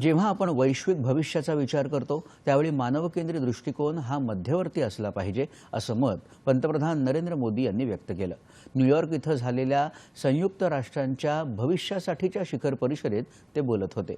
जेव्हा आपण वैश्विक भविष्याचा विचार करतो त्यावेळी मानवकेंद्री दृष्टिकोन हा मध्यवर्ती असला पाहिजे असं मत पंतप्रधान नरेंद्र मोदी यांनी व्यक्त केलं. न्यूयॉर्क इथं झालेल्या संयुक्त राष्ट्रांच्या भविष्यासाठीच्या शिखर परिषदेत ते बोलत होते.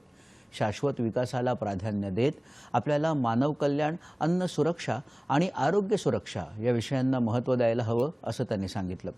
शाश्वत विकासाला प्राधान्य देत आपल्याला मानव कल्याण अन्न सुरक्षा आणि आरोग्य सुरक्षा या विषयांना महत्त्व द्यायला हवं असं त्यांनी सांगितलं.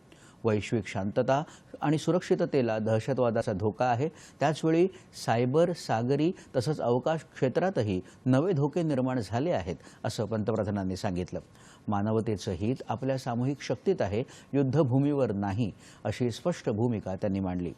वैश्विक शांतता आणि सुरक्षिततेला दहशतवादाचा धोका आहे. त्याचवेळी सायबर सागरी तसंच अवकाश क्षेत्रातही नवे धोके निर्माण झाले आहेत असं पंतप्रधानांनी सांगितलं. मानवतेचं हित आपल्या सामूहिक शक्तीत आहे युद्धभूमीवर नाही अशी स्पष्ट भूमिका त्यांनी मांडली.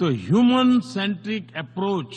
तो ह्यूमन सेंट्रिक अप्रोच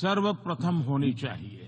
सर्वप्रथम होनी चाहिए.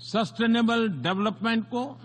सस्टेनेबल डेवलपमेंट को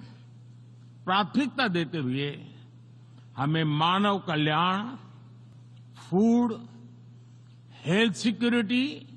प्राथमिकता देते हुए हमें मानव कल्याण, फ़ूड हेल्थ सिक्योरिटी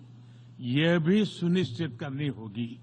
यह भी सुनिश्चित करनी होगी।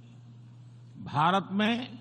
भारत में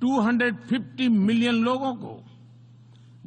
250 मिलियन लोगों को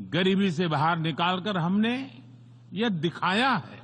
गरीबी से बाहर निकालकर हमने यह दिखाया है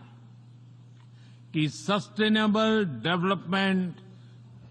कि sustainable development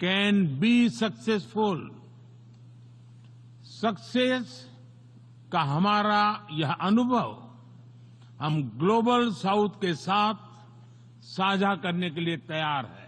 can be successful success का हमारा यह अनुभव हम ग्लोबल साउथ के साथ साझा करने के लिए तैयार है।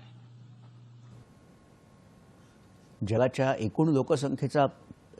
जगाच्या एकूण लोकसंख्येचा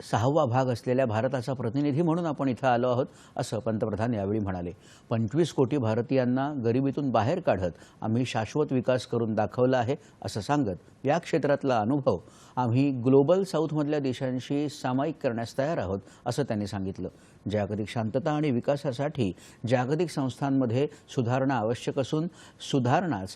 सहावा भाग असलेल्या भारताचा प्रतिनिधी म्हणून आपण इथं आलो आहोत असं पंतप्रधान यावेळी म्हणाले. पंचवीस कोटी भारतीयांना गरिबीतून बाहेर काढत आम्ही शाश्वत विकास करून दाखवला आहे असं सांगत या क्षेत्रातला अनुभव आम्ही ग्लोबल साऊथमधल्या देशांशी सामायिक करण्यास तयार आहोत असं त्यांनी सांगितलं. जागतिक शांतता आणि विकासासाठी जागतिक संस्थांमध्ये सुधारणा आवश्यक असून सुधारणाच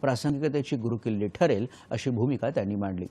प्रासंगिकतेची गुरुकिल्ली ठरेल अशी भूमिका त्यांनी मांडली.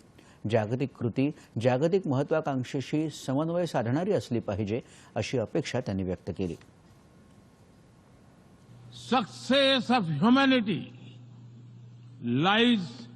जागतिक कृती जागतिक महत्वाकांक्षेशी समन्वय साधणारी असली पाहिजे अशी अपेक्षा त्यांनी व्यक्त केली success of humanity lies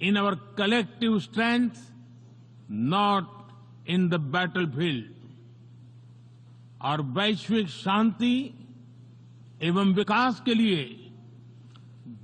in our collective strength, not in the battlefield. और वैश्विक शांति एवं विकास के लिए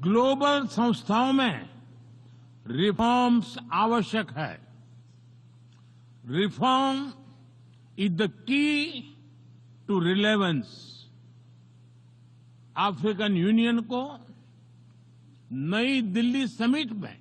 ग्लोबल संस्थाओं में रिफॉर्म्स आवश्यक है। Reform is the key to relevance African union को नई दिल्ली समिट में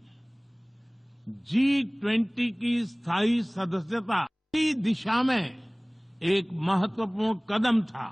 जी ट्वेंटी की स्थायी सदस्यता की दिशा में एक महत्वपूर्ण कदम था।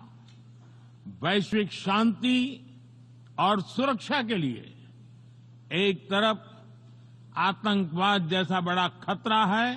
वैश्विक शांति और सुरक्षा के लिए एक तरफ़ आतंकवाद जैसा बड़ा खतरा है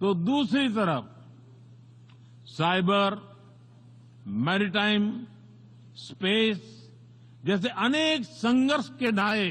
तो दूसरी तरफ़ साइबर, मैरिटाइम, स्पेस जैसे अनेक संघर्ष के ढाए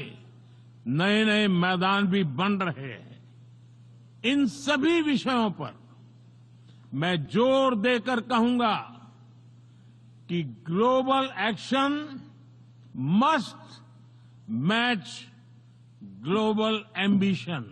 नए नए मैदान भी बन रहे हैं। इन सभी विषयों पर मैं ज़ोर देकर कहूँगा कि global action must match global ambition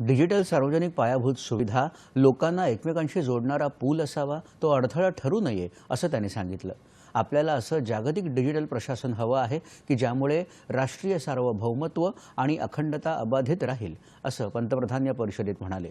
digital सार्वजनिक पायाभूत सुविधा लोकांना एकमेकांशी जोडणारा पूल असावा तो अडथळा ठरू नये असं त्यांनी सांगितलं. आपल्याला असं जागतिक डिजिटल प्रशासन हवं आहे की ज्यामुळे राष्ट्रीय सार्वभौमत्व आणि अखंडता अबाधित राहील असं पंतप्रधान या परिषदेत म्हणाले.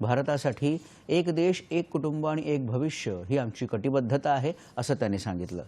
भारतासाठी एक देश एक कुटुंब आणि एक भविष्य ही आमची कटिबद्धता आहे असं त्यांनी सांगितलं.